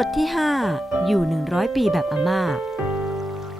บทที่ 5 อยู่ 100 ปีแบบอาม่า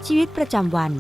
ชีวิตประจำวัน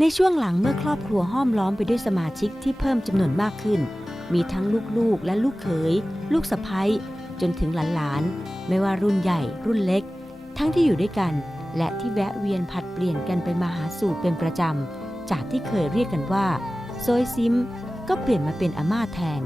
ในช่วงหลังเมื่อครอบครัวห้อมล้อมไปด้วยสมาชิกที่เพิ่มจำนวนมากขึ้น มีทั้งลูกๆและลูกเขย ลูกสะพ้ยจนถึงหลานๆ ไม่ว่ารุ่นใหญ่ รุ่นเล็ก ทั้งที่อยู่ด้วยกัน และที่แวะเวียนผัดเปลี่ยนกันไปมาหาสู่เป็นประจำ จากที่เคยเรียกกันว่าโซยซิม ก็เปลี่ยนมาเป็นอาม่าแทน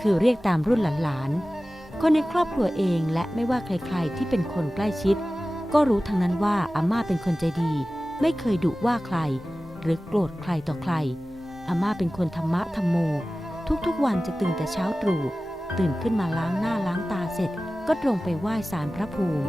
คือเรียกตามรุ่นหลานๆ คนในครอบครัวเองและไม่ว่าใครๆที่เป็นคนใกล้ชิด ก็รู้ทั้งนั้นว่าอาม่าเป็นคนใจดี ไม่เคยดุว่าใคร หรือโกรธใครต่อใครอาม่าเป็นคนธรรมะธรรมโม ทุกๆวันจะตื่นแต่เช้าตรู่ตื่นขึ้นมาล้างหน้าล้างตาเสร็จ ก็ตรงไปไหว้ศาลพระภูมิ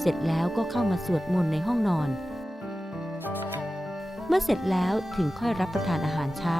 เสร็จแล้วก็เข้ามาสวดมนต์ในห้องนอน เมื่อเสร็จแล้วถึงค่อยรับประทานอาหารเช้า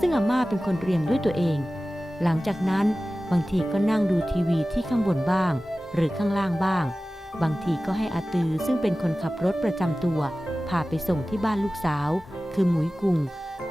ซึ่งอาม่าเป็นคนเตรียมด้วยตัวเอง หลังจากนั้น บางทีก็นั่งดูทีวีที่ข้างบนบ้าง หรือข้างล่างบ้าง บางทีก็ให้อาตือซึ่งเป็นคนขับรถประจำตัว พาไปส่งที่บ้านลูกสาว คือหมุยกุง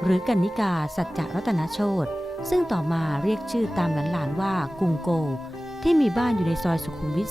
หรือกันนิกาสัจจรัตนโชตซึ่งต่อมาเรียกชื่อตามหลานๆว่ากุงโก ที่มีบ้านอยู่ในซอยสุขุมวิท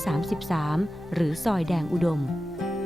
33 หรือซอยแดงอุดม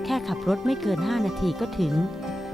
แค่ขับรถไม่เกิน 5 นาทีก็ถึง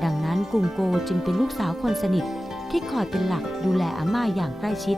ดังนั้นกุงโกจึงเป็นลูกสาวคนสนิทที่คอยเป็นหลักดูแลอาม่าอย่างใกล้ชิด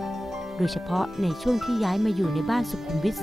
โดยเฉพาะในช่วงที่ย้ายมาอยู่ในบ้านสุขุมวิท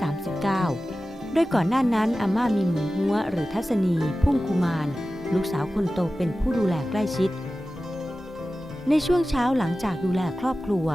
39 โดยก่อนหน้านั้นอาม่ามีหมูหัวหรือทัศนี พุ่งคุมานลูกสาวคนโตเป็นผู้ดูแลใกล้ชิด ในช่วงเช้าหลังจากดูแลครอบครัว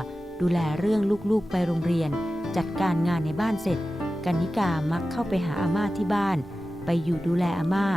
ดูแลเรื่องลูกๆไปโรงเรียน จัดการงานในบ้านเสร็จกันนิกามักเข้าไปหาอาม่าที่บ้าน ไปอยู่ดูแลอาม่า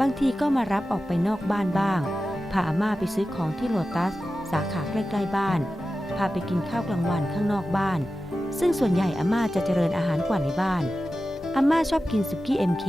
บางทีก็มารับออกไปนอกบ้านบ้าง พาอาม่าไปซื้อของที่โลตัส สาขาใกล้ๆบ้าน พาไปกินข้าวกลางวันข้างนอกบ้าน ซึ่งส่วนใหญ่อาม่าจะเจริญอาหารกว่าในบ้าน อาม่าชอบกินสุกี้ MK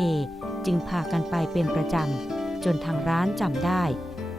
จึงพากันไปเป็นประจำ จนทางร้านจำได้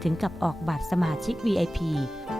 ถึงกับออกบัตรสมาชิก VIP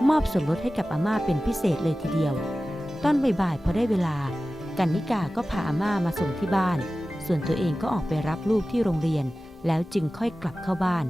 มอบส่วนลดให้กับอาม่าเป็นพิเศษเลยทีเดียว ตอนบ่ายๆพอได้เวลา กันนิกาก็พาอาม่ามาส่งที่บ้าน ส่วนตัวเองก็ออกไปรับลูกที่โรงเรียน แล้วจึงค่อยกลับเข้าบ้าน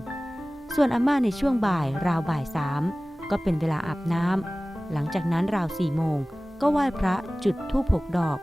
ส่วนอาม่าในช่วงบ่ายราวบ่ายสามก็เป็นเวลาอาบน้ำ หลังจากนั้นราวสี่โมง ก็ไหว้พระจุดธูปหกดอก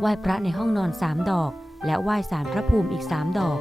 ไหว้พระในห้องนอนสามดอก และไหว้สารพระภูมิอีกสามดอก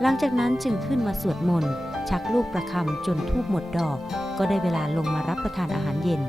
หลังจากนั้นจึงขึ้นมาสวดมนต์ชักลูกประคำจนทูบหมดดอก ก็ได้เวลาลงมารับประทานอาหารเย็น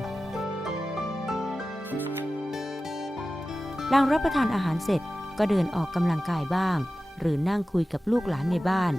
หลังรับประทานอาหารเสร็จก็เดินออกกำลังกายบ้าง หรือนั่งคุยกับลูกหลานในบ้าน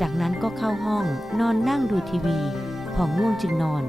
จากนั้นก็เข้าห้องนอนนั่งดูทีวี พอง่วงจึงนอน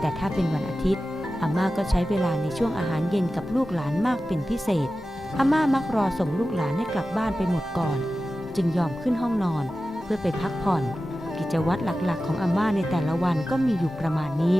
แต่ถ้าเป็นวันอาทิตย์ อาม่าก็ใช้เวลาในช่วงอาหารเย็นกับลูกหลานมากเป็นพิเศษ อาม่ามักรอส่งลูกหลานให้กลับบ้านไปหมดก่อน จึงยอมขึ้นห้องนอน เพื่อไปพักผ่อน กิจวัตรหลักๆ ของอาม่าในแต่ละวันก็มีอยู่ประมาณนี้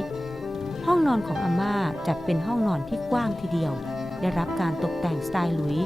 ห้องนอนของอาม่าจัดเป็นห้องนอนที่กว้างทีเดียว ได้รับการตกแต่งสไตล์หลุย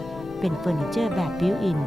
เป็นเฟอร์นิเจอร์แบบบิวอิน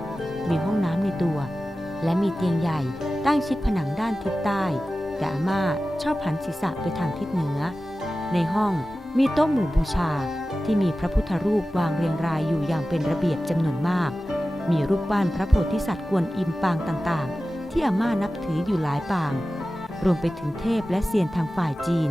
มีห้องน้ำในตัว และมีเตียงใหญ่ตั้งชิดผนังด้านทิศใต้ แต่อาม่าชอบหันศีรษะไปทางทิศเหนือ ในห้องมีโต๊ะหมู่บูชาที่มีพระพุทธรูปวางเรียงรายอยู่อย่างเป็นระเบียบจำนวนมาก มีรูปปั้นพระโพธิสัตว์กวนอิมปางต่างๆ ที่อาม่านับถืออยู่หลายปาง รวมไปถึงเทพและเซียนทางฝ่ายจีน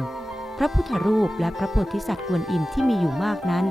พระพุทธรูปและพระโพธิสัตว์กวนอิมที่มีอยู่มากนั้น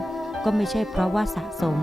ก็ไม่ใช่เพราะว่าสะสม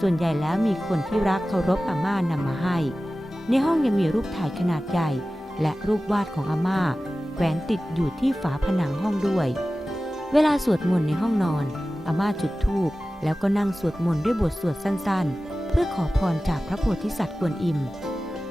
ส่วนใหญ่แล้วมีคนที่รักเคารพอาม่านำมาให้ ในห้องยังมีรูปถ่ายขนาดใหญ่ และรูปวาดของอาม่าแขวนติดอยู่ที่ฝาผนังห้องด้วย เวลาสวดมนต์ในห้องนอน อาม่าจุดธูปแล้วก็นั่งสวดมนต์ด้วยบทสวดสั้นๆ เพื่อขอพรจากพระโพธิสัตว์กวนอิม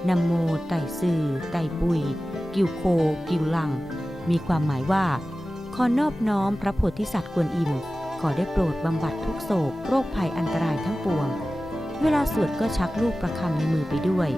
นโม ไต่ซือไต่ปุย กิวโค กิวลัง มีความหมายว่า ขอนอบน้อมพระโพธิสัตว์กวนอิม ขอได้โปรดบำบัดทุกโศก โรคภัยอันตรายทั้งปวง เวลาสวดก็ชักลูกประคำในมือไปด้วย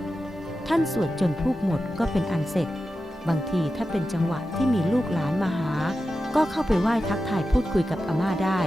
ท่านสวดจนทูบหมดก็เป็นอันเสร็จ บางทีถ้าเป็นจังหวะที่มีลูกหลานมาหา ก็เข้าไปไหว้ทักทายพูดคุยกับอาม่าได้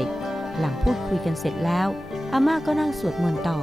หลังพูดคุยกันเสร็จแล้วอาม่าก็นั่งสวดมนต์ต่อ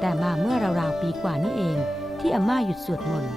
แต่มาเมื่อราวๆปีกว่านี้เอง ที่อาม่าหยุดสวดมนต์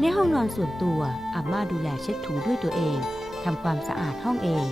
ในห้องนอนส่วนตัวอาม่าดูแลเช็ดถูด้วยตัวเองทำความสะอาดห้องเอง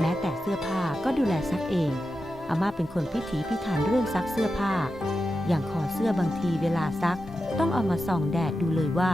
แม้แต่เสื้อผ้าก็ดูแลซักเองอาม่าเป็นคนพิถีพิถันเรื่องซักเสื้อผ้า อย่างคอเสื้อบางทีเวลาซัก ต้องเอามาส่องแดดดูเลยว่า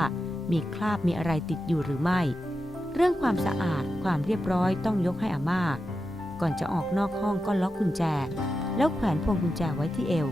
มีคราบมีอะไรติดอยู่หรือไม่ เรื่องความสะอาดความเรียบร้อยต้องยกให้อาม่า ก่อนจะออกนอกห้องก็ล็อกกุญแจ แล้วแขวนพวงกุญแจไว้ที่เอว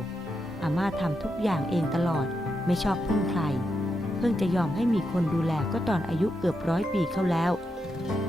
อาม่าทำทุกอย่างเองตลอดไม่ชอบพึ่งใคร เพิ่งจะยอมให้มีคนดูแลก็ตอนอายุเกือบร้อยปีเข้าแล้ว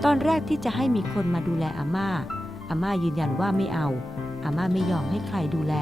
ตอนแรกที่จะให้มีคนมาดูแลอาม่า อาม่ายืนยันว่าไม่เอา อาม่าไม่ยอมให้ใครดูแล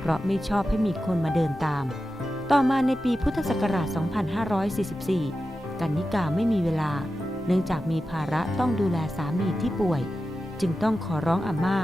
เพราะไม่ชอบให้มีคนมาเดินตาม ต่อมาในปีพุทธศักราช 2544 กันนิกาไม่มีเวลา เนื่องจากมีภาระต้องดูแลสามีที่ป่วย จึงต้องขอร้องอาม่า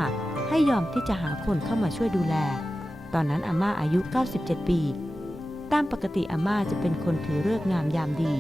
ให้ยอมที่จะหาคนเข้ามาช่วยดูแล ตอนนั้นอาม่าอายุ 97 ปี ตามปกติอาม่าจะเป็นคนถือเลิกงามยามดี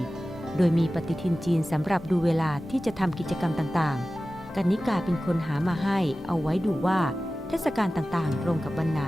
โดยมีปฏิทินจีนสำหรับดูเวลาที่จะทำกิจกรรมต่างๆ กันนิกาเป็นคนหามาให้เอาไว้ดูว่า เทศกาลต่างๆ ตรงกับวันไหน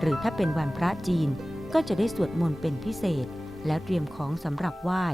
หรือถ้าเป็นวันพระจีนก็จะได้สวดมนต์เป็นพิเศษ แล้วเตรียมของสำหรับไหว้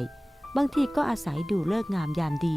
บางทีก็อาศัยดูเลิกงามยามดี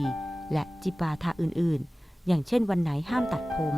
และจิปาถะอื่นๆ อย่างเช่นวันไหนห้ามตัดผม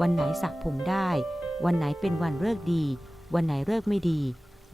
วันไหนสระผมได้ วันไหนเป็นวันเลิกดี วันไหนเลิกไม่ดี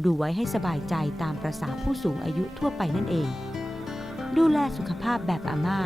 ดูไว้ให้สบายใจตามประษาผู้สูงอายุทั่วไปนั่นเอง ดูแลสุขภาพแบบอาม่า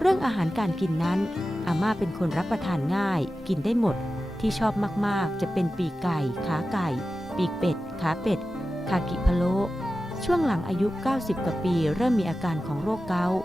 เรื่องอาหารการกินนั้น อาม่าเป็นคนรับประทานง่าย กินได้หมด ที่ชอบมากๆ จะเป็นปีกไก่ ขาไก่ ปีกเป็ด ขาเป็ด คากิพะโล ช่วงหลังอายุ 90 กว่าปี เริ่มมีอาการของโรคเกาต์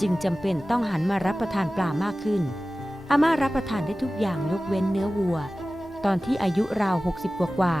จึงจำเป็นต้องหันมารับประทานปลามากขึ้น อาม่ารับประทานได้ทุกอย่างยกเว้นเนื้อวัว ตอนที่อายุราว 60 กว่ากว่า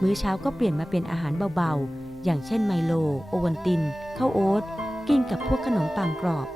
มื้อเช้าก็เปลี่ยนมาเป็นอาหารเบาๆ อย่างเช่นไมโล โอวัลติน ข้าวโอ๊ต กินกับพวกขนมปังกรอบ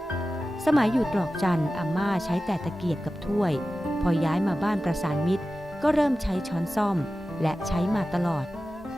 สมัยอยู่ตรอกจันอาม่าใช้แต่ตะเกียบกับถ้วย พอย้ายมาบ้านประสานมิตร ก็เริ่มใช้ช้อนซ่อม และใช้มาตลอด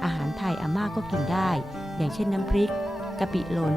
อาหารไทยอาม่าก็กินได้ อย่างเช่นน้ำพริกกะปิหลน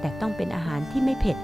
แต่ต้องเป็นอาหารที่ไม่เผ็ด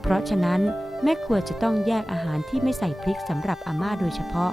เพราะฉะนั้นแม่ครัวจะต้องแยกอาหารที่ไม่ใส่พริกสำหรับอาม่าโดยเฉพาะ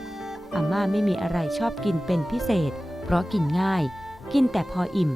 อาม่าไม่มีอะไรชอบกินเป็นพิเศษ เพราะกินง่าย กินแต่พออิ่ม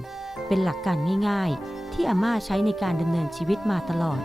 เป็นหลักการง่ายๆ ที่อาม่าใช้ในการดำเนินชีวิตมาตลอด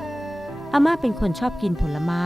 อาม่าเป็นคนชอบกินผลไม้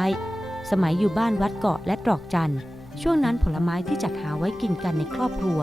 สมัยอยู่บ้านวัดเกาะและตรอกจันทร์ช่วงนั้นผลไม้ที่จัดหาไว้กินกันในครอบครัว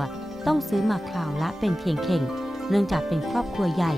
ต้องซื้อมาคราวละเป็นเพียงเข่ง เนื่องจากเป็นครอบครัวใหญ่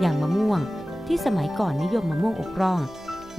อย่างมะม่วงที่สมัยก่อนนิยมมะม่วงอกร่อง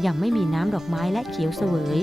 ยังไม่มีน้ำดอกไม้และเขียวเสวย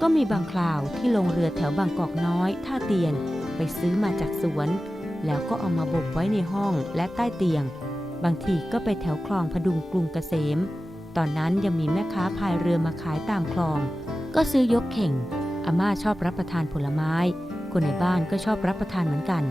ก็มีบางคราวที่ลงเรือแถวบางกอกน้อย ท่าเตียน ไปซื้อมาจากสวน แล้วก็เอามาบ่มไว้ในห้องและใต้เตียง บางทีก็ไปแถวคลองพดุงกรุงเกษม ตอนนั้นยังมีแม่ค้าพายเรือมาขายตามคลอง ก็ซื้อยกเข่งอาม่าชอบรับประทานผลไม้ คนในบ้านก็ชอบรับประทานเหมือนกัน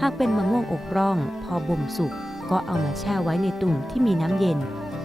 หากเป็นมะม่วงอกร่อง พอบ่มสุกก็เอามาแช่ไว้ในตุ่มที่มีน้ำเย็น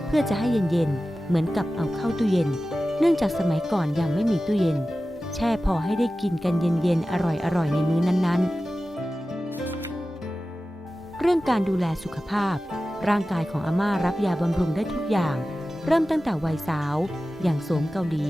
เพื่อจะให้เย็นๆ เหมือนกับเอาเข้าตู้เย็น เนื่องจากสมัยก่อนยังไม่มีตู้เย็น แช่พอให้ได้กินกันเย็นๆ อร่อยๆ ในมื้อนั้นๆ เรื่องการดูแลสุขภาพ ร่างกายของอาม่ารับยาบำรุงได้ทุกอย่าง เริ่มตั้งแต่วัยสาว อย่างสมเกาหลี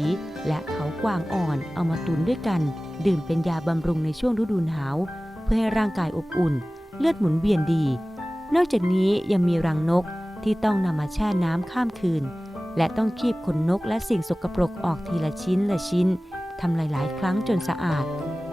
และเขากวางอ่อนเอามาตุนด้วยกัน ดื่มเป็นยาบำรุงในช่วงฤดูหนาว พื่อให้ร่างกายอบอุ่น เลือดหมุนเวียนดี นอกจากนี้ยังมีรังนกที่ต้องนำมาแช่น้ำข้ามคืน และต้องคีบขนนกและสิ่งสกปรกออกทีละชิ้นละชิ้นทำหลายๆ ครั้งจนสะอาด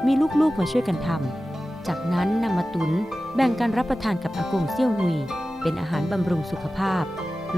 มีลูกๆมาช่วยกันทำจากนั้นนำมาตุนแบ่งกันรับประทานกับอากงเซี่ยวหุย เป็นอาหารบำรุงสุขภาพ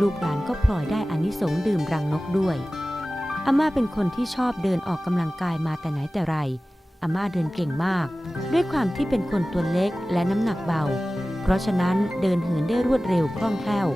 ลูกหลานก็พลอยได้อานิสงส์ดื่มรังนกด้วยอาม่าเป็นคนที่ชอบเดินออกกำลังกายมาแต่ไหนแต่ไร อาม่าเดินเก่งมาก ด้วยความที่เป็นคนตัวเล็กและน้ำหนักเบา เพราะฉะนั้นเดินเหินได้รวดเร็วคล่องแคล่ว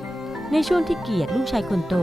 ในช่วงที่เกียรติลูกชายคนโต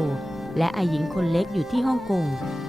และอาหญิงคนเล็กอยู่ที่ฮ่องกง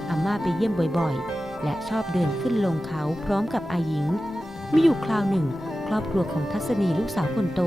อาม่าไปเยี่ยมบ่อยๆ และชอบเดินขึ้นลงเขาพร้อมกับอาหญิง มีอยู่คราวหนึ่ง ครอบครัวของทัศนีลูกสาวคนโต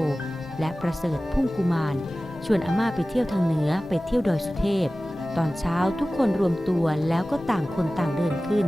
และประเสริฐพุ่งกุมารชวนอาม่าไปเที่ยวทางเหนือไปเที่ยวดอยสุเทพ ตอนเช้าทุกคนรวมตัวแล้วก็ต่างคนต่างเดินขึ้น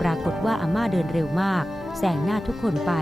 ปรากฏว่าอาม่าเดินเร็วมากแซงหน้าทุกคนไป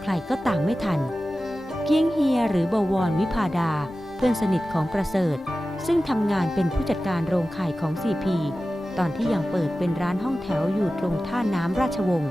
ใครก็ต่างไม่ทัน เกียงเฮียหรือบวรวิพาดา เพื่อนสนิทของประเสริฐ ซึ่งทำงานเป็นผู้จัดการโรงขายของซีพีตอนที่ยังเปิดเป็นร้านห้องแถวอยู่ตรงท่าน้ำราชวงศ์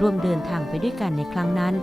ร่วมเดินทางไปด้วยกันในครั้งนั้น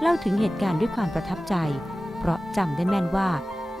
เล่าถึงเหตุการณ์ด้วยความประทับใจ เพราะจำได้แม่นว่า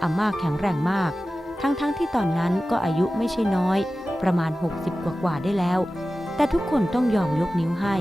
อาม่าแข็งแรงมาก ทั้งๆทที่ตอนนั้นก็อายุไม่ใช่น้อย ประมาณ 60 กว่าๆได้แล้ว แต่ทุกคนต้องยอมยกนิ้วให้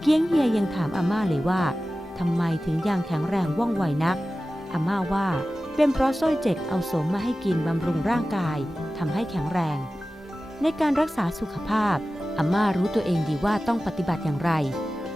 เกียงเฮียยังถามอาม่าเลยว่าทำไมถึงยังแข็งแรงว่องไวนัก อาม่าว่าเป็นเพราะส้อยเจ็กเอาสมมาให้กินบำรุงร่างกายทำให้แข็งแรง ในการรักษาสุขภาพ อาม่ารู้ตัวเองดีว่าต้องปฏิบัติอย่างไร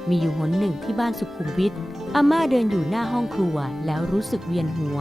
มีอยู่หนหนึ่งที่บ้านสุขุมวิทอาม่าเดินอยู่หน้าห้องครัวแล้วรู้สึกเวียนหัว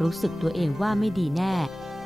รู้สึกตัวเองว่าไม่ดีแน่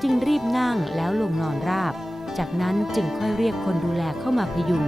จึงรีบนั่งแล้วลงนอนราบ จากนั้นจึงค่อยเรียกคนดูแลเข้ามาพยุง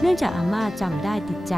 เนื่องจากอาม่าจำได้ติดใจ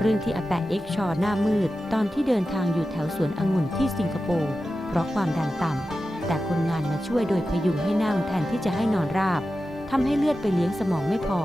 เรื่องที่อาแปะเอ็กชอหน้ามืด ตอนที่เดินทางอยู่แถวสวนองุ่นที่สิงคโปร์เพราะความดันต่ำแต่คนงานมาช่วยโดยพยุงให้นั่งแทนที่จะให้นอนราบทำให้เลือดไปเลี้ยงสมองไม่พอ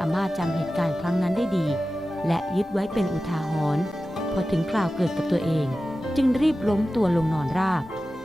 อาม่าจำเหตุการณ์ครั้งนั้นได้ดี และยึดไว้เป็นอุทาหรณ์พอถึงคราวเกิดกับตัวเอง จึงรีบล้มตัวลงนอนราบ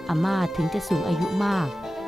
อาม่าถึงจะสูงอายุมาก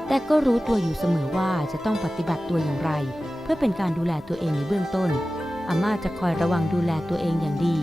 แต่ก็รู้ตัวอยู่เสมอว่าจะต้องปฏิบัติตัวอย่างไร เพื่อเป็นการดูแลตัวเองในเบื้องต้น อาม่าจะคอยระวังดูแลตัวเองอย่างดี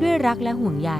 ด้วยรักและห่วงใย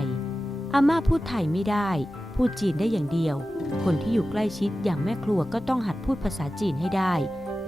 อาม่าพูดไทยไม่ได้ พูดจีนได้อย่างเดียว คนที่อยู่ใกล้ชิดอย่างแม่ครัวก็ต้องหัดพูดภาษาจีนให้ได้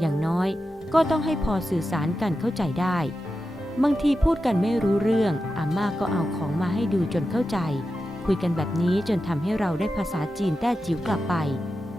อย่างน้อยก็ต้องให้พอสื่อสารกันเข้าใจได้ บางทีพูดกันไม่รู้เรื่อง อาม่าก็เอาของมาให้ดูจนเข้าใจ คุยกันแบบนี้จนทำให้เราได้ภาษาจีนแต้จิ๋วกลับไป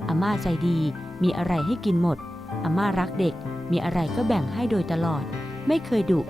อาม่าใจดี มีอะไรให้กินหมด อาม่ารักเด็ก มีอะไรก็แบ่งให้โดยตลอด ไม่เคยดุ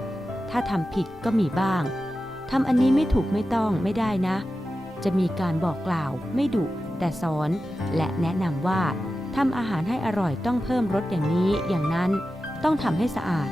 ถ้าทำผิดก็มีบ้าง ทำอันนี้ไม่ถูกไม่ต้องไม่ได้นะ จะมีการบอกกล่าว ไม่ดุ แต่สอน และแนะนำว่าทำอาหารให้อร่อยต้องเพิ่มรสอย่างนี้อย่างนั้นต้องทำให้สะอาด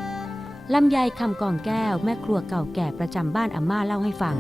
ลำไยคำกองแก้วแม่ครัวเก่าแก่ประจำบ้านอาม่าเล่าให้ฟัง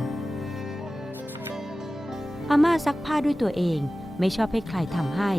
อาม่าซักผ้าด้วยตัวเองไม่ชอบให้ใครทำให้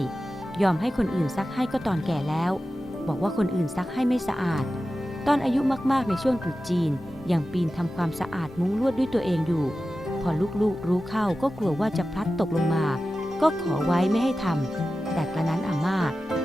ยอมให้คนอื่นซักให้ก็ตอนแก่แล้ว บอกว่าคนอื่นซักให้ไม่สะอาด ตอนอายุมากๆในช่วงตรุษจีน ยังปีนทำความสะอาดมุ้งลวดด้วยตัวเองอยู่ พอลูกๆรู้เข้าก็กลัวว่าจะพลัดตกลงมา ก็ขอไว้ไม่ให้ทำแต่กระนั้นอาม่า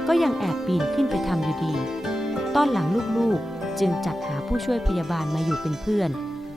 ก็ยังแอบปีนขึ้นไปทำอยู่ดี ตอนหลังลูกๆจึงจัดหาผู้ช่วยพยาบาลมาอยู่เป็นเพื่อน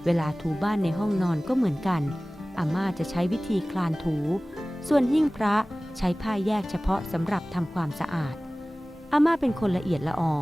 เวลาถูบ้านในห้องนอนก็เหมือนกันอาม่าจะใช้วิธีคลานถู ส่วนหิ้งพระ ใช้ผ้าแยกเฉพาะสำหรับทำความสะอาด อาม่าเป็นคนละเอียดละออ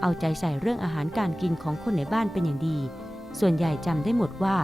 เอาใจใส่เรื่องอาหารการกินของคนในบ้านเป็นอย่างดี ส่วนใหญ่จำได้หมดว่า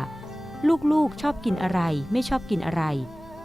ลูกๆชอบกินอะไรไม่ชอบกินอะไร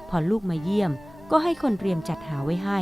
พอลูกมาเยี่ยมก็ให้คนเตรียมจัดหาไว้ให้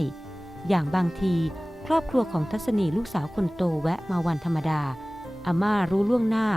อย่างบางทีครอบครัวของทัศนีลูกสาวคนโตแวะมาวันธรรมดา อาม่ารู้ล่วงหน้า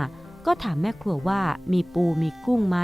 ก็ถามแม่ครัวว่ามีปูมีกุ้งไหม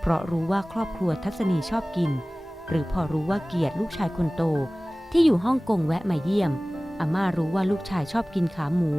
เพราะรู้ว่าครอบครัวทัศนีชอบกิน หรือพอรู้ว่าเกียรติลูกชายคนโต ที่อยู่ฮ่องกงแวะมาเยี่ยมอาม่ารู้ว่าลูกชายชอบกินขาหมู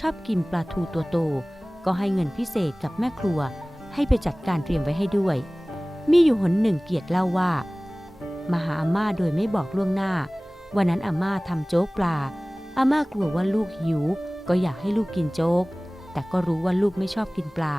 ชอบกินปลาทูตัวโต ก็ให้เงินพิเศษกับแม่ครัว ให้ไปจัดการเตรียมไว้ให้ด้วย มีอยู่หนหนึ่งเกียรติเล่าว่ามาหาอาม่าโดยไม่บอกล่วงหน้า วันนั้นอาม่าทำโจ๊กปลา อาม่ากลัวว่าลูกหิว ก็อยากให้ลูกกินโจ๊ก แต่ก็รู้ว่าลูกไม่ชอบกินปลา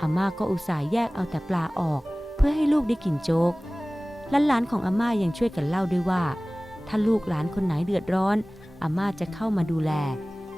อาม่าก็อุตส่าห์แยกเอาแต่ปลาออก เพื่อให้ลูกได้กินโจ๊ก หลานๆของอาม่ายังช่วยกันเล่าด้วยว่า ถ้าลูกหลานคนไหนเดือดร้อน อาม่าจะเข้ามาดูแล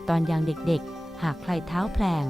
ตอนยังเด็กๆ หากใครเท้าแพลง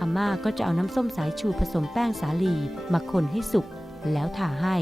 อาม่าก็จะเอาน้ำส้มสายชูผสมแป้งสาลีมาคนให้สุกแล้วทาให้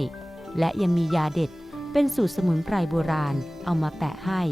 และยังมียาเด็ดเป็นสูตรสมุนไพรโบราณเอามาแปะให้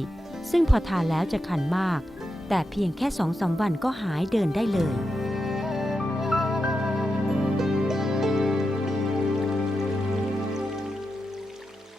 ซึ่งพอทานแล้วจะคันมาก แต่เพียงแค่สองสามวันก็หายเดินได้เลย